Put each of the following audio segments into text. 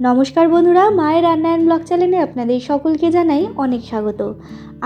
নমস্কার বন্ধুরা, মায়ের রান্নায়ন ব্লগ চ্যানেলে আপনাদের সকলকে জানাই অনেক স্বাগত।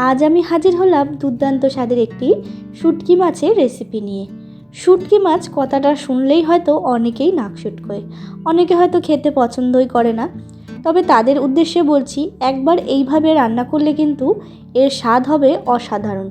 আজ আমি হাজির হলাম দুর্দান্ত স্বাদের একটি শুটকি মাছের রেসিপি নিয়ে। শুটকি মাছ কথাটা শুনলেই হয়তো অনেকেই নাক শুটকোয় অনেকে হয়তো খেতে পছন্দই করে না। তবে তাদের উদ্দেশ্যে বলছি, একবার এইভাবে রান্না করলে কিন্তু এর স্বাদ হবে অসাধারণ।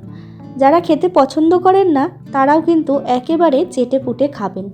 যারা খেতে পছন্দ করেন না, তারাও কিন্তু একেবারে চেটে পুটে খাবেন।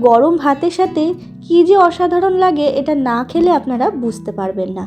গরম ভাতের সাথে কী যে অসাধারণ লাগে, এটা না খেলে আপনারা বুঝতে পারবেন না।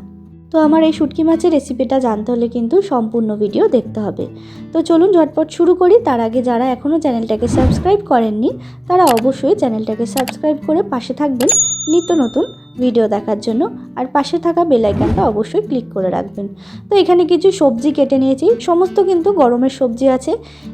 তো আমার এই শুটকি মাছের রেসিপিটা জানতে হলে কিন্তু সম্পূর্ণ ভিডিও দেখতে হবে। তো চলুন ঝটপট শুরু করি। তার আগে যারা এখনও চ্যানেলটাকে সাবস্ক্রাইব করেননি, তারা অবশ্যই চ্যানেলটাকে সাবস্ক্রাইব করে পাশে থাকবেন নিত্য নতুন ভিডিও দেখার জন্য। আর পাশে থাকা বেলাইকানটা অবশ্যই ক্লিক করে রাখবেন। তো এখানে কিছু সবজি কেটে নিয়েছি। সমস্ত কিন্তু গরমের সবজি আছে।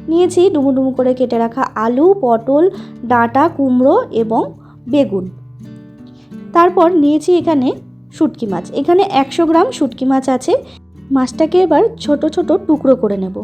নিয়েছি ডুমু ডুমু করে কেটে রাখা আলু, পটল, ডাঁটা, কুমড়ো এবং বেগুন। তারপর নিয়েছি এখানে শুটকি মাছ। এখানে একশো গ্রাম শুটকি মাছ আছে। মাছটাকে এবার ছোট ছোট টুকরো করে নেব।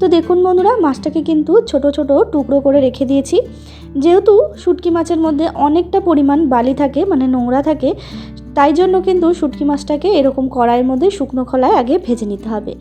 তো দেখুন বন্ধুরা, মাছটাকে কিন্তু ছোট ছোট টুকরো করে রেখে দিয়েছি। যেহেতু শুটকি মাছের মধ্যে অনেকটা পরিমাণ বালি থাকে মানে নোংরা থাকে তাই জন্য কিন্তু শুটকি মাছটাকে এরকম কড়াইয়ের মধ্যে শুকনো খোলায় আগে ভেজে নিতে হবে।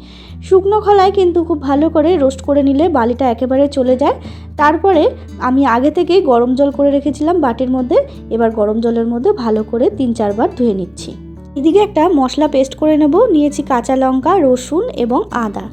শুকনো খোলায় কিন্তু খুব ভালো করে রোস্ট করে নিলে বালিটা একেবারে চলে যায়। তারপরে আমি আগে থেকেই গরম জল করে রেখেছিলাম বাটির মধ্যে। এবার গরম জলের মধ্যে ভালো করে তিন চারবার ধুয়ে নিচ্ছি। এদিকে একটা মশলা পেস্ট করে নেব। নিয়েছি কাঁচা লঙ্কা, রসুন এবং আদা।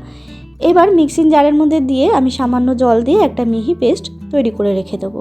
এবার মিক্সিং জারের মধ্যে দিয়ে আমি সামান্য জল দিয়ে একটা মিহি পেস্ট তৈরি করে রেখে দেবো।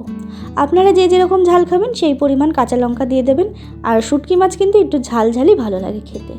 আপনারা যে যেরকম ঝাল খাবেন, সেই পরিমাণ কাঁচা লঙ্কা দিয়ে দেবেন। আর শুটকি মাছ কিন্তু একটু ঝাল ঝালই ভালো লাগে খেতে।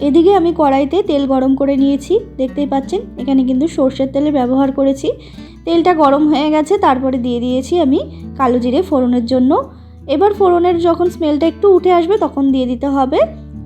এদিকে আমি কড়াইতে তেল গরম করে নিয়েছি। দেখতেই পাচ্ছেন, এখানে কিন্তু সর্ষের তেলের ব্যবহার করেছি। তেলটা গরম হয়ে গেছে, তারপরে দিয়ে দিয়েছি আমি কালো জিরে ফোড়নের জন্য। এবার ফোড়নের যখন স্মেলটা একটু উঠে আসবে, তখন দিয়ে দিতে হবে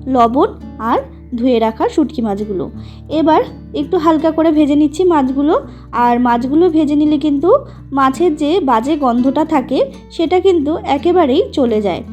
লবণ আর ধুয়ে রাখা শুটকি মাছগুলো। এবার একটু হালকা করে ভেজে নিচ্ছি মাছগুলো, আর মাছগুলো ভেজে নিলে কিন্তু মাছের যে বাজে গন্ধটা থাকে, সেটা কিন্তু একেবারেই চলে যায়।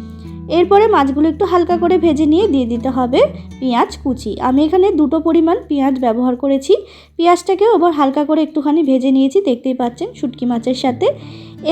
এরপরে মাছগুলো একটু হালকা করে ভেজে নিয়ে দিয়ে দিতে হবে পেঁয়াজ কুচি। আমি এখানে দুটো পরিমাণ পেঁয়াজ ব্যবহার করেছি। পেঁয়াজটাকেও আবার হালকা করে একটুখানি ভেজে নিয়েছি, দেখতেই পাচ্ছেন শুটকি মাছের সাথে।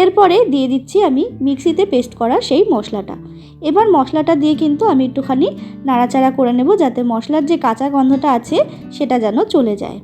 এরপরে দিয়ে দিচ্ছি আমি মিক্সিতে পেস্ট করা সেই মশলাটা। এবার মশলাটা দিয়ে কিন্তু আমি একটুখানি নাড়াচাড়া করে নেব যাতে মশলার যে কাঁচা গন্ধটা আছে সেটা যেন চলে যায়।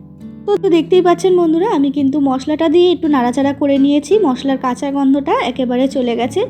তো তো দেখতেই পাচ্ছেন বন্ধুরা, আমি কিন্তু মশলাটা দিয়ে একটু নাড়াচাড়া করে নিয়েছি। মশলার কাঁচা গন্ধটা একেবারে চলে গেছে।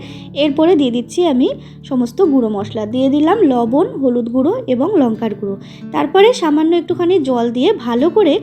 এরপরে দিয়ে দিচ্ছি আমি সমস্ত গুঁড়ো মশলা। দিয়ে দিলাম লবণ, হলুদ গুঁড়ো এবং লঙ্কার গুঁড়ো। তারপরে সামান্য একটুখানি জল দিয়ে ভালো করে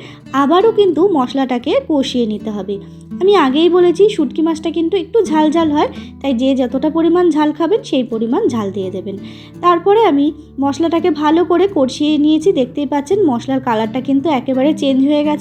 আবারও কিন্তু মশলাটাকে কষিয়ে নিতে হবে। আমি আগেই বলেছি, শুটকি মাছটা কিন্তু একটু ঝাল ঝাল হয়, তাই যে যতটা পরিমাণ ঝাল খাবেন, সেই পরিমাণ ঝাল দিয়ে দেবেন। তারপরে আমি মশলাটাকে ভালো করে কষিয়ে নিয়েছি। দেখতেই পাচ্ছেন মশলার কালারটা কিন্তু একেবারে চেঞ্জ হয়ে গেছে।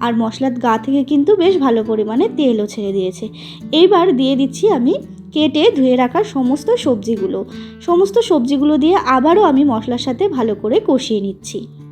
আর মশলার গা থেকে কিন্তু বেশ ভালো পরিমাণে তেলও ছেড়ে দিয়েছে। এইবার দিয়ে দিচ্ছি আমি কেটে ধুয়ে রাখা সমস্ত সবজিগুলো। সমস্ত সবজিগুলো দিয়ে আবারও আমি মশলার সাথে ভালো করে কষিয়ে নিচ্ছি।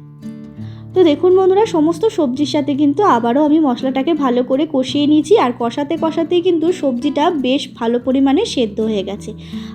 তো দেখুন বন্ধুরা, সমস্ত সবজির সাথে কিন্তু আবারও আমি মশলাটাকে ভালো করে কষিয়ে নিয়েছি। আর কষাতে কষাতেই কিন্তু সবজিটা বেশ ভালো পরিমাণে সেদ্ধ হয়ে গেছে।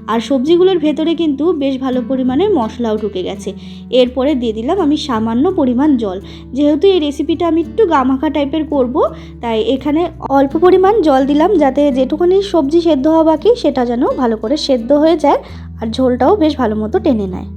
আর সবজিগুলোর ভেতরে কিন্তু বেশ ভালো পরিমাণে মশলাও ঢুকে গেছে। এরপরে দিয়ে দিলাম আমি সামান্য পরিমাণ জল। যেহেতু এই রেসিপিটা আমি একটু গামাখা টাইপের করব, তাই এখানে অল্প পরিমাণ জল দিলাম যাতে যেটুকুনি সবজি সেদ্ধ হওয়া বাকি, সেটা যেন ভালো করে সেদ্ধ হয়ে যায় আর ঝোলটাও বেশ ভালো মতো টেনে নেয়।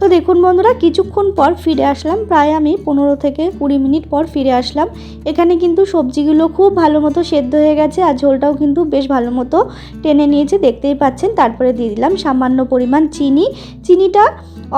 তো দেখুন বন্ধুরা, কিছুক্ষণ পর ফিরে আসলাম। প্রায় আমি পনেরো থেকে কুড়ি মিনিট পর ফিরে আসলাম। এখানে কিন্তু সবজিগুলো খুব ভালো মতো সেদ্ধ হয়ে গেছে আর ঝোলটাও কিন্তু বেশ ভালো মতো টেনে নিয়েছে, দেখতেই পাচ্ছেন। তারপরে দিয়ে দিলাম সামান্য পরিমাণ চিনি। চিনিটা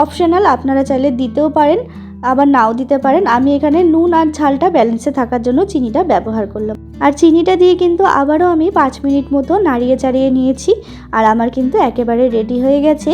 অপশনাল আপনারা চাইলে দিতেও পারেন। আবার নাও দিতে পারেন। আমি এখানে নুন আর ঝালটা ব্যালেন্সে থাকার জন্য চিনিটা ব্যবহার করলাম। আর চিনিটা দিয়ে কিন্তু আবারও আমি পাঁচ মিনিট মতো নাড়িয়ে চাড়িয়ে নিয়েছি। আর আমার কিন্তু একেবারে রেডি হয়ে গেছে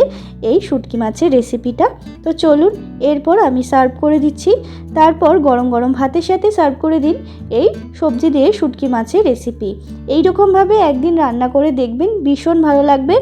এই শুটকি মাছের রেসিপিটা তো চলুন, এরপর আমি সার্ভ করে দিচ্ছি। তারপর গরম গরম ভাতের সাথে সার্ভ করে দিন এই সবজি দিয়ে শুটকি মাছের রেসিপি এই রকমভাবে একদিন রান্না করে দেখবেন, ভীষণ ভালো লাগবে।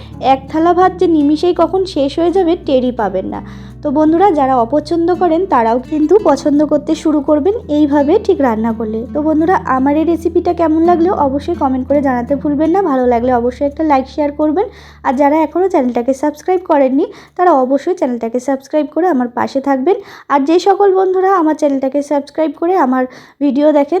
এক থালা ভাত যে নিমিষেই কখন শেষ হয়ে যাবে টেরই পাবেন না। তো বন্ধুরা, যারা অপছন্দ করেন তারাও কিন্তু পছন্দ করতে শুরু করবেন এইভাবে ঠিক রান্না করলে। তো বন্ধুরা, আমার এই রেসিপিটা কেমন লাগলেও অবশ্যই কমেন্ট করে জানাতে ভুলবেন না। ভালো লাগলে অবশ্যই একটা লাইক শেয়ার করবেন। আর যারা এখনও চ্যানেলটাকে সাবস্ক্রাইব করেননি, তারা অবশ্যই চ্যানেলটাকে সাবস্ক্রাইব করে আমার পাশে থাকবেন। আর যে সকল বন্ধুরা আমার চ্যানেলটাকে সাবস্ক্রাইব করে আমার ভিডিও দেখেন,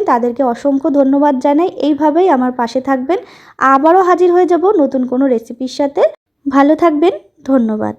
তাদেরকে অসংখ্য ধন্যবাদ জানাই। এইভাবেই আমার পাশে থাকবেন। আবারও হাজির হয়ে যাব নতুন কোনো রেসিপির সাথে। ভালো থাকবেন। ধন্যবাদ।